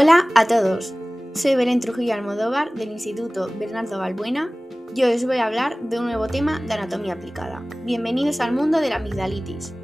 Hola a todos, soy Belén Trujillo Almodóvar del Instituto Bernardo Balbuena y hoy os voy a hablar de un nuevo tema de anatomía aplicada. Bienvenidos al mundo de la amigdalitis.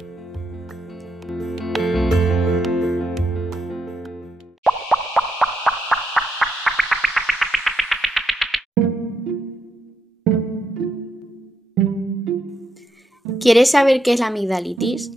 ¿Quieres saber qué es la amigdalitis?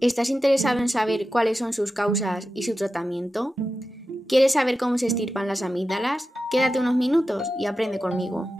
¿Estás interesado en saber cuáles son sus causas y su tratamiento? ¿Quieres saber cómo se estirpan las amígdalas? Quédate unos minutos y aprende conmigo.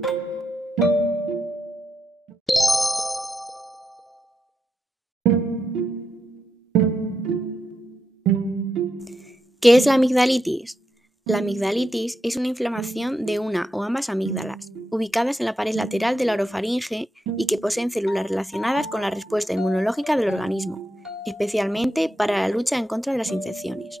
¿Qué es la amigdalitis? La amigdalitis es una inflamación de una o ambas amígdalas, ubicadas en la pared lateral de la orofaringe y que poseen células relacionadas con la respuesta inmunológica del organismo, especialmente para la lucha en contra de las infecciones.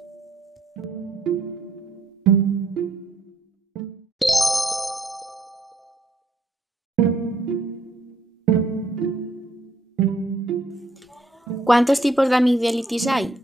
¿Cuántos tipos de amigdalitis hay?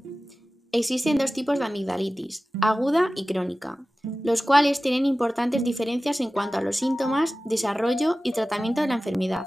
Existen dos tipos de amigdalitis, aguda y crónica, los cuales tienen importantes diferencias en cuanto a los síntomas, desarrollo y tratamiento de la enfermedad.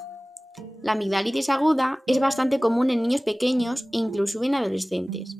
La amigdalitis aguda es bastante común en niños pequeños e incluso en adolescentes,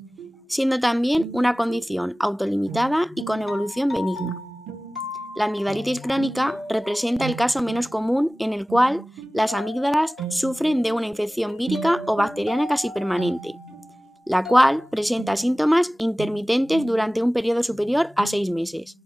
siendo también una condición autolimitada y con evolución benigna. La amigdalitis crónica representa el caso menos común en el cual las amígdalas sufren de una infección vírica o bacteriana casi permanente, la cual presenta síntomas intermitentes durante un periodo superior a seis meses.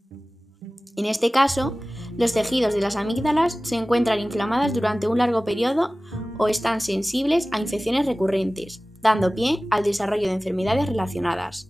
En este caso, los tejidos de las amígdalas se encuentran inflamadas durante un largo periodo o están sensibles a infecciones recurrentes, dando pie al desarrollo de enfermedades relacionadas.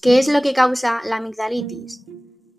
¿Qué es lo que causa la amigdalitis?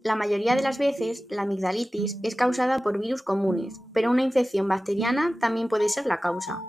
La mayoría de las veces, la amigdalitis es causada por virus comunes, pero una infección bacteriana también puede ser la causa.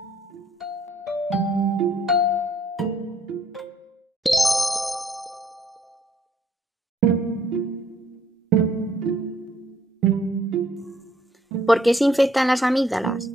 ¿Por qué se infectan las amígdalas?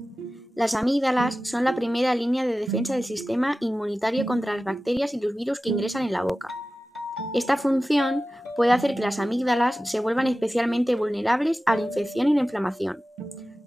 Las amígdalas son la primera línea de defensa del sistema inmunitario contra las bacterias y los virus que ingresan en la boca. Esta función puede hacer que las amígdalas se vuelvan especialmente vulnerables a la infección y la inflamación.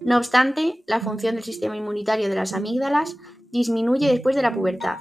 No obstante, la función del sistema inmunitario de las amígdalas disminuye después de la pubertad,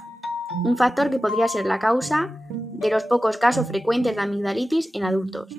un factor que podría ser la causa de los pocos casos frecuentes de amigdalitis en adultos.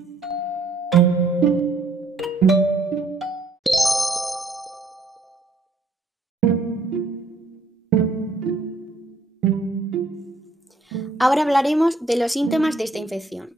Ahora hablaremos de los síntomas de esta infección.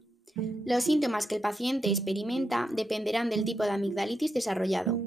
Los síntomas que el paciente experimenta dependerán del tipo de amigdalitis desarrollado.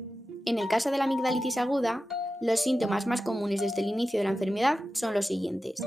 En el caso de la amigdalitis aguda, los síntomas más comunes desde el inicio de la enfermedad son los siguientes.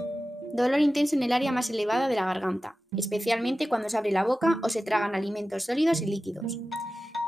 Dolor intenso en el área más elevada de la garganta, especialmente cuando se abre la boca o se tragan alimentos sólidos y líquidos.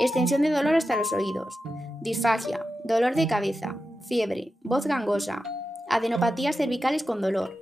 Extensión de dolor hasta los oídos. Disfagia, dolor de cabeza, fiebre, voz gangosa, adenopatías cervicales con dolor,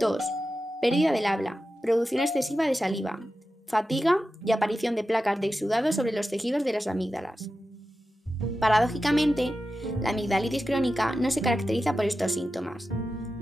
tos, pérdida del habla, producción excesiva de saliva, fatiga y aparición de placas de exudado sobre los tejidos de las amígdalas. Paradójicamente, la amigdalitis crónica no se caracteriza por estos síntomas.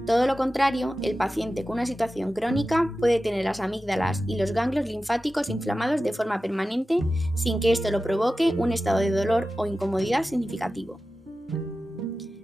Todo lo contrario, el paciente con una situación crónica puede tener las amígdalas y los ganglios linfáticos inflamados de forma permanente sin que esto lo provoque un estado de dolor o incomodidad significativo.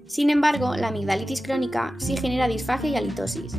Sin embargo, la amigdalitis crónica sí genera disfagia y halitosis,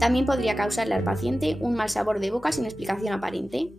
también podría causarle al paciente un mal sabor de boca sin explicación aparente.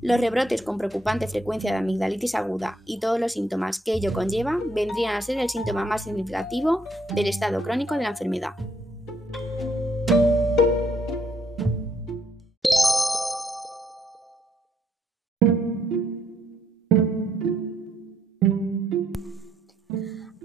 Los rebrotes con preocupante frecuencia de amigdalitis aguda y todos los síntomas que ello conlleva vendrían a ser el síntoma más significativo del estado crónico de la enfermedad.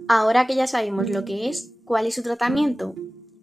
Ahora que ya sabemos lo que es, ¿cuál es su tratamiento?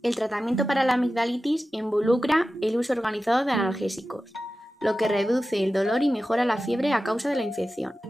El tratamiento para la amigdalitis involucra el uso organizado de analgésicos, lo que reduce el dolor y mejora la fiebre a causa de la infección.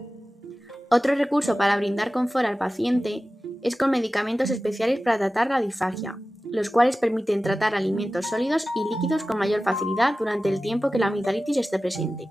Otro recurso para brindar confort al paciente es con medicamentos especiales para tratar la disfagia, los cuales permiten tratar alimentos sólidos y líquidos con mayor facilidad durante el tiempo que la amigdalitis esté presente.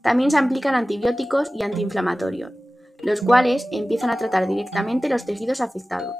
También se aplican antibióticos y antiinflamatorios, los cuales empiezan a tratar directamente los tejidos afectados.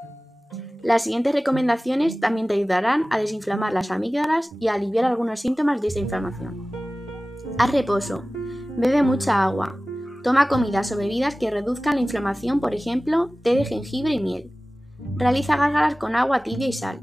Las siguientes recomendaciones también te ayudarán a desinflamar las amígdalas y a aliviar algunos síntomas de esta inflamación. Haz reposo. Bebe mucha agua. Toma comidas o bebidas que reduzcan la inflamación, por ejemplo, té de jengibre y miel. Realiza gárgaras con agua tibia y sal.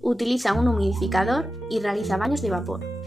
Utiliza un humidificador y realiza baños de vapor.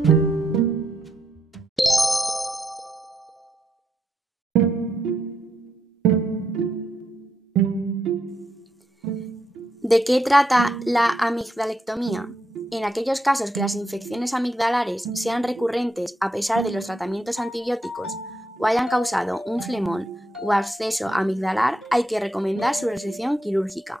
¿De qué trata la amigdalectomía? En aquellos casos que las infecciones amigdalares sean recurrentes a pesar de los tratamientos antibióticos o hayan causado un flemón o absceso amigdalar, hay que recomendar su resección quirúrgica.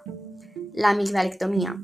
La amigdalectomía.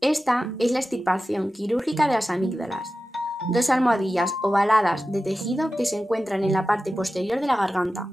Esta es la extirpación quirúrgica de las amígdalas, dos almohadillas ovaladas de tejido que se encuentran en la parte posterior de la garganta.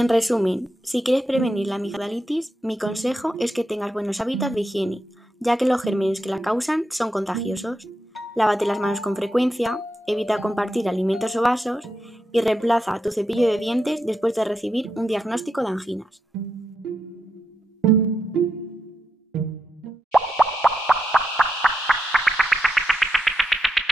En resumen, si quieres prevenir la amigdalitis, mi consejo es que tengas buenos hábitos de higiene, ya que los gérmenes que la causan son contagiosos. Lávate las manos con frecuencia, evita compartir alimentos o vasos y reemplaza tu cepillo de dientes después de recibir un diagnóstico de anginas.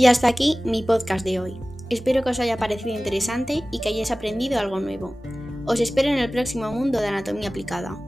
Y hasta aquí mi podcast de hoy. Espero que os haya parecido interesante y que hayáis aprendido algo nuevo. Os espero en el próximo mundo de anatomía aplicada.